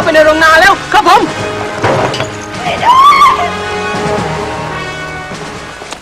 าไปในโรงงานแล้วครับผม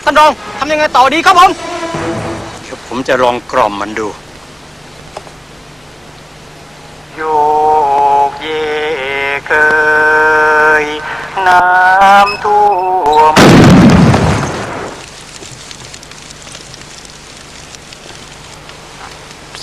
ท่านรองทำยังไงต่อดีครับผมเดี๋ยวผมจะลองกล่อมมันดู โยกเยเคย น้ำท่วม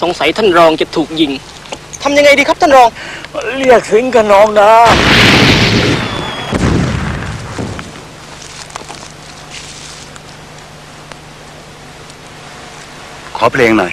สงสัยท่านรองจะถูกยิง ทำยังไงดีครับท่านรอง เรียกสิงกับน้องนะ ขอเพลงหน่อย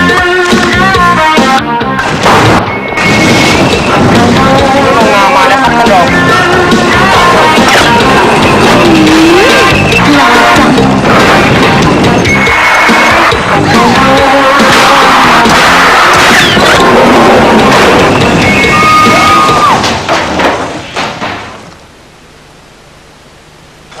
ส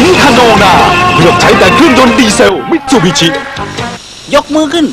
ิงคโนนาเลือกใช้แต่เครื่องยนต์ดีเซลมิตซูบิชิ ยกมือขึ้น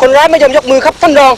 คนร้ายไม่ยอมยกมือครับท่านรอง